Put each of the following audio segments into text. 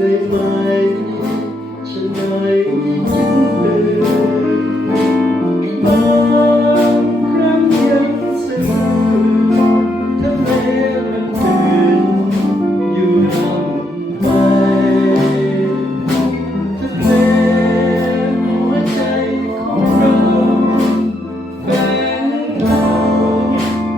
tonight, tonight, tonight.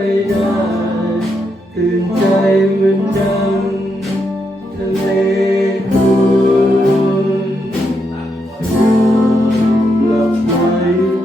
ได้ตื่นใจเหมือนดังทะเลคุณหลับไป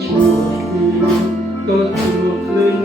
ชั่วคืนก็ถูกคลื่น